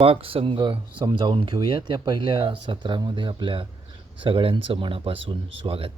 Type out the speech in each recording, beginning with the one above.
पाक संघ समजावून घेऊयात. या पहिल्या सत्रामध्ये आपल्या सगळ्यांचं मनापासून स्वागत.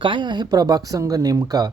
काय आहे प्रभाग संघ नेमका?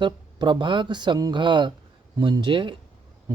तर प्रभाग संघा म्हणजे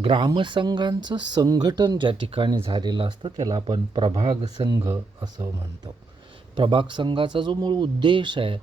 ग्रामसंघांचं संघटन ज्या ठिकाणी झालेलं असतं त्याला आपण प्रभाग संघ असं म्हणतो. प्रभाग संघाचा जो मूळ उद्देश आहे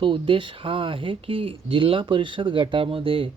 तो उद्देश हा आहे की जिल्हा परिषद गटामध्ये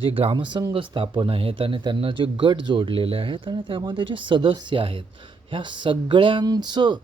जे ग्रामसंघ स्थापन आहेत आणि त्यांना जे गट जोडलेले आहेत आणि त्यामध्ये जे सदस्य आहेत ह्या सगळ्यांचं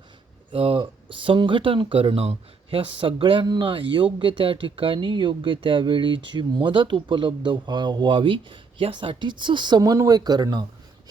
संघटन करणं ह्या सगळ्यांना योग्य त्या ठिकाणी योग्य त्यावेळीची मदत उपलब्ध व्हा व्हावी यासाठीचं समन्वय करणं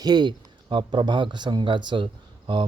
हे प्रभाग संघाचं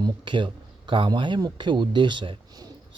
मुख्य काम आहे मुख्य उद्देश आहे.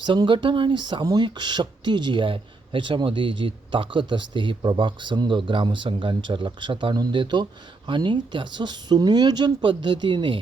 संघटन आणि सामूहिक शक्ती जी आहे ह्याच्यामध्ये जी ताकद असते ही प्रभाग संघ ग्रामसंघांच्या लक्षात आणून देतो आणि त्याचं सुनियोजन पद्धतीने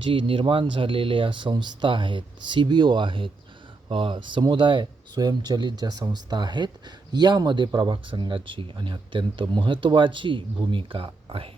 जी निर्माण झालेल्या संस्था आहेत सी बी ओ आहेत समुदाय स्वयंचलित ज्या संस्था आहेत यामध्ये प्रभाग संघाची आणि अत्यंत महत्त्वाची भूमिका आहे.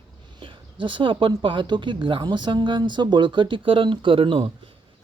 जसं आपण पाहतो की ग्रामसंघांचं बळकटीकरण करणं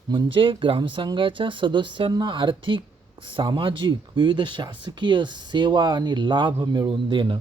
म्हणजे ग्रामसंघाच्या सदस्यांना आर्थिक सामाजिक विविध शासकीय सेवा आणि लाभ मिळवून देणं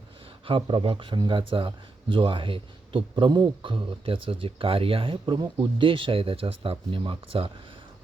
हा प्रभाग संघाचा जो आहे तो प्रमुख त्याचं जे कार्य आहे प्रमुख उद्देश आहे त्याच्या स्थापनेमागचा.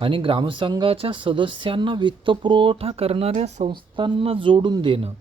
आणि ग्रामसंघाच्या सदस्यांना वित्तपुरवठा करणाऱ्या संस्थांना जोडून देणं.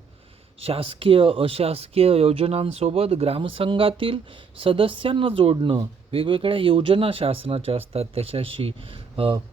शासकीय अशासकीय योजनांसोबत ग्रामसंघातील सदस्यांना जोडणं वेगवेगळ्या योजना शासनाच्या असतात त्याच्याशी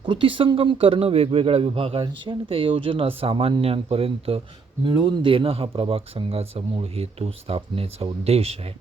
कृतीसंगम करणं वेगवेगळ्या विभागांशी आणि त्या योजना सामान्यांपर्यंत मिळवून देणं हा प्रभाग संघाचा मूळ हेतू स्थापनेचा उद्देश आहे.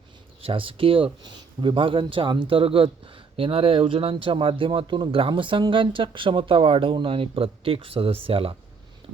शासकीय विभागांच्या अंतर्गत येणाऱ्या योजनांच्या माध्यमातून ग्रामसंघांच्या क्षमता वाढवणं आणि प्रत्येक सदस्याला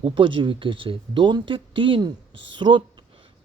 उपजीविकेचे दोन ते तीन स्रोत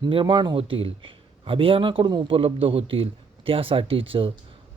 निर्माण होतील अभियानाकडून उपलब्ध होतील त्यासाठीचं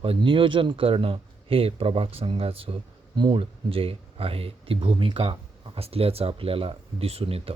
नियोजन करणं हे प्रभाग संघाचं मूळ जे आहे ती भूमिका असल्याचं आपल्याला दिसून येतं.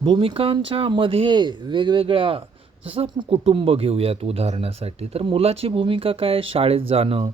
भूमिकांच्या मध्ये वेगवेगळ्या जसं आपण कुटुंब घेऊयात उदाहरणासाठी तर मुलाची भूमिका काय? शाळेत जाणं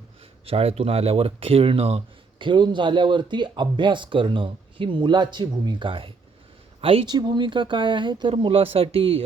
शाळेतून आल्यावर खेळणं खेळून झाल्यावरती अभ्यास करणं ही मुलाची भूमिका आहे. आईची भूमिका काय आहे? तर मुलासाठी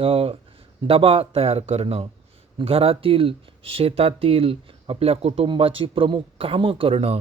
डबा तयार करणं घरातील शेतातील आपल्या कुटुंबाची प्रमुख कामं करणं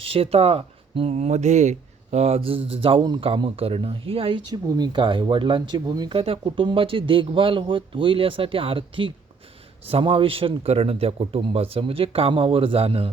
शेतामध्ये ज- जाऊन कामं करणं ही आईची भूमिका आहे. वडिलांची भूमिका त्या कुटुंबाची देखभाल होत होईल यासाठी आर्थिक समावेशन करणं त्या कुटुंबाचं म्हणजे कामावर जाणं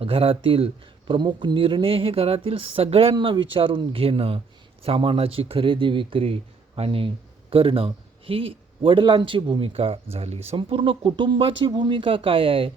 घरातील प्रमुख निर्णय हे घरातील सगळ्यांना विचारून घेणं सामानाची खरेदी विक्री आणि करणं ही वडिलांची भूमिका झाली. संपूर्ण कुटुंबाची भूमिका काय आहे?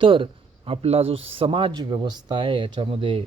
तर आपला जो समाज व्यवस्था आहे याच्यामध्ये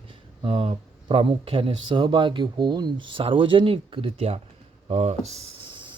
प्रामुख्याने सहभागी होऊन सार्वजनिकरित्या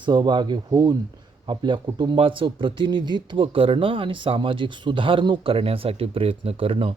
सहभागी होऊन आपल्या कुटुंबाचं प्रतिनिधित्व करणं आणि सामाजिक सुधारणूक करण्यासाठी प्रयत्न करणं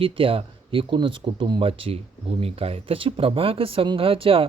ही त्या एकूणच कुटुंबाची भूमिका आहे. तशी प्रभाग संघाच्या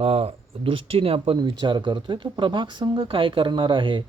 दृष्टीने आपण विचार करतोय तर प्रभाग संघ काय करणार आहे?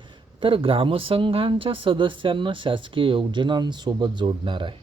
तर ग्रामसंघांच्या सदस्यांना शासकीय योजनांसोबत जोडणार आहे.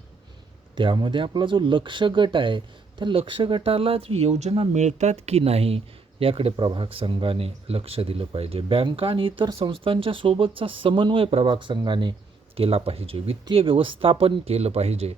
त्यामध्ये आपला जो लक्ष गट आहे त्या लक्ष गटाला योजना मिळतात की नाही याकडे प्रभाग संघाने लक्ष दिलं पाहिजे. बँका आणि इतर संस्थांच्या सोबतचा समन्वय प्रभाग संघाने केला पाहिजे. वित्तीय व्यवस्थापन केलं पाहिजे.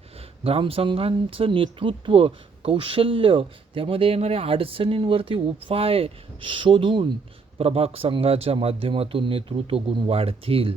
ग्रामसंघांचं नेतृत्व कौशल्य त्यामध्ये येणाऱ्या अडचणींवरती उपाय शोधून प्रभाग संघाच्या माध्यमातून नेतृत्व गुण वाढतील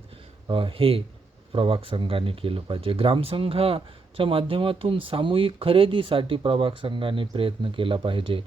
हे प्रभाग संघाने केलं पाहिजे. ग्रामसंघाच्या माध्यमातून सामूहिक खरेदीसाठी प्रभाग संघाने प्रयत्न केला पाहिजे.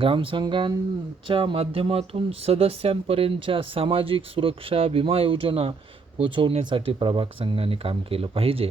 ग्रामसंघांच्या माध्यमातून सदस्यांपर्यंतच्या सामाजिक सुरक्षा विमा योजना पोचवण्यासाठी प्रभाग संघाने काम केलं पाहिजे.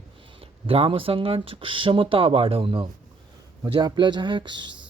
ग्रामसंघांची क्षमता वाढवणं. म्हणजे आपल्या ज्या ह्या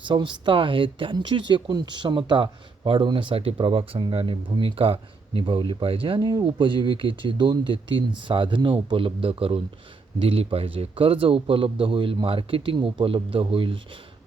संस्था आहेत त्यांचीच एकूण क्षमता वाढवण्यासाठी प्रभाग संघाने भूमिका निभावली पाहिजे आणि उपजीविकेची दोन ते तीन साधनं उपलब्ध करून दिली पाहिजे. कर्ज उपलब्ध होईल मार्केटिंग उपलब्ध होईल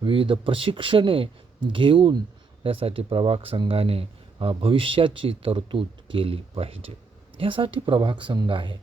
विविध प्रशिक्षणे घेऊन यासाठी प्रभाग संघाने भविष्याची तरतूद केली पाहिजे. यासाठी प्रभाग संघ आहे.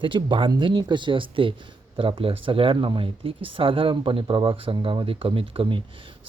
त्याची बांधणी कशी असते तर आपल्या सगळ्यांना माहिती आहे की साधारणपणे प्रभाग संघामध्ये कमीत कमी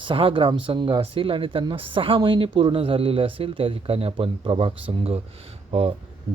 सहा ग्रामसंघ असेल आणि त्यांना सहा महिने पूर्ण झालेले असेल त्या ठिकाणी आपण प्रभाग संघ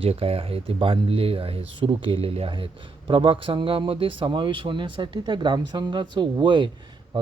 जे काय आहे ते बांधले आहेत सुरू केलेले आहेत. प्रभाग संघामध्ये समावेश होण्यासाठी त्या ग्रामसंघाचं वय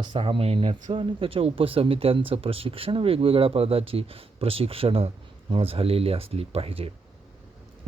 सहा महिन्याचं आणि त्याच्या उपसमित्यांचं प्रशिक्षण वेगवेगळ्या पदाची प्रशिक्षणं झालेली असली पाहिजे.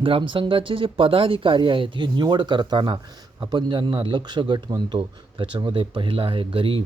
ग्रामसंघाचे जे पदाधिकारी आहेत हे निवड करताना आपण ज्यांना लक्ष गट म्हणतो त्याच्यामध्ये पहिला आहे गरीब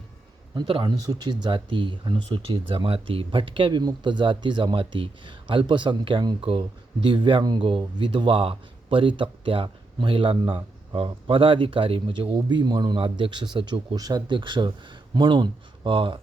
नंतर अनुसूचित जाती अनुसूचित जमाती भटक्या विमुक्त जाती जमाती अल्पसंख्याक दिव्यांग विधवा परितक्त्या महिलांना पदाधिकारी म्हणजे ओबी म्हणून अध्यक्ष सचिव कोषाध्यक्ष म्हणून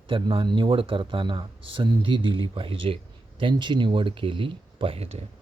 त्यांना निवड करताना संधी दिली पाहिजे. त्यांची निवड केली पाहिजे.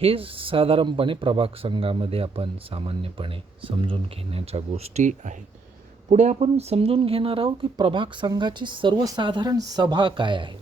हे साधारणपणे प्रभाग संघामध्ये आपण सामान्यपणे समजून घेण्याच्या गोष्टी आहेत. पुढे आपण समजून घेणार आहोत की प्रभाग संघाची सर्वसाधारण सभा काय आहे.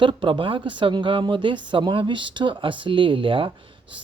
तर प्रभाग संघामध्ये समाविष्ट असलेल्या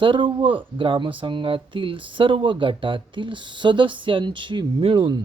सर्व ग्रामसंघातील सर्व गटातील सदस्यांची मिळून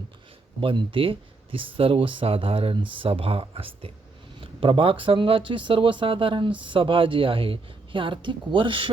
बनते ती सर्वसाधारण सभा असते. प्रभाग संघाची सर्वसाधारण सभा जी आहे हे आर्थिक वर्ष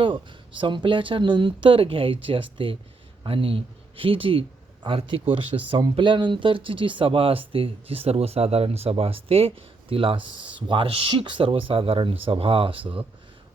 संपल्याच्या नंतर घ्यायची असते. आणि ही जी आर्थिक वर्ष संपल्यानंतरची जी सभा असते जी सर्वसाधारण सभा असते तिला वार्षिक सर्वसाधारण सभा असं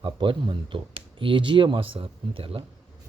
आपण म्हणतो. ए जी एम असं आपण त्याला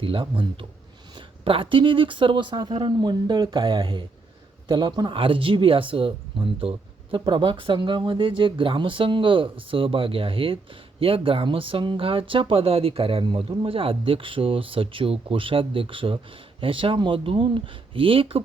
तिला म्हणतो. प्रातिनिधिक सर्वसाधारण मंडळ काय आहे? त्याला आपण आर जी बी असं म्हणतो. तर प्रभाग संघामध्ये जे ग्रामसंघ सहभागी आहेत या ग्रामसंघाच्या पदाधिकाऱ्यांमधून म्हणजे अध्यक्ष सचिव कोषाध्यक्ष याच्यामधून एक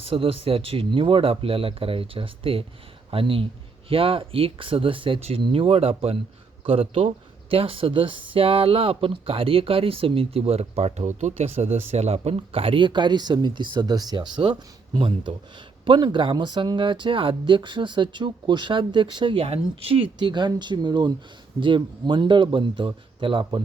सदस्याची निवड आपल्याला करायची असते आणि ह्या एक सदस्याची निवड आपण करतो त्या सदस्याला आपण कार्यकारी समितीवर पाठवतो त्या सदस्याला आपण कार्यकारी समिती सदस्य असं म्हणतो. पण ग्रामसंघाचे अध्यक्ष सचिव कोषाध्यक्ष यांची तिघांची मिळून जे मंडळ बनतं त्याला आपण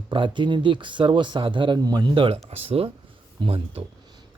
प्रातिनिधिक सर्वसाधारण मंडळ असं म्हणतो.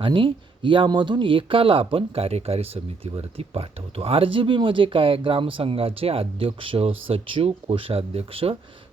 आणि यामधून एकाला आपण कार्यकारी समितीवरती पाठवतो. आर जी बी म्हणजे काय? ग्रामसंघाचे अध्यक्ष सचिव कोषाध्यक्ष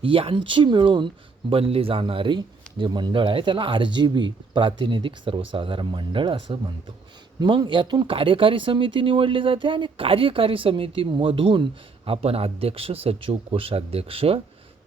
यांची मिळून बनली जाणारी जे मंडळ आहे त्याला आर जी बी प्रातिनिधिक सर्वसाधारण मंडळ असं म्हणतो. मग यातून कार्यकारी समिती निवडली जाते आणि कार्यकारी समितीमधून आपण अध्यक्ष सचिव कोषाध्यक्ष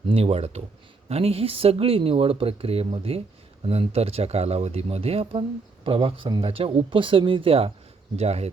निवडतो. आणि ही सगळी निवड प्रक्रियेमध्ये नंतरच्या कालावधीमध्ये आपण प्रभाग संघाच्या उपसमित्या ज्या आहेत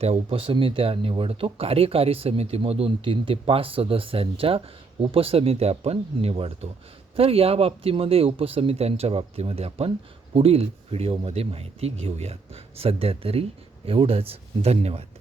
त्या उपसमित्या निवडतो. कार्यकारी समितीमधून तीन ते पाच सदस्यांच्या उपसमित्या आपण निवडतो. तर या बाबतीमध्ये उपसमित्यांच्या बाबतीमध्ये आपण पुढील व्हिडिओमध्ये माहिती घेऊयात. सध्या तरी एवढंच. धन्यवाद.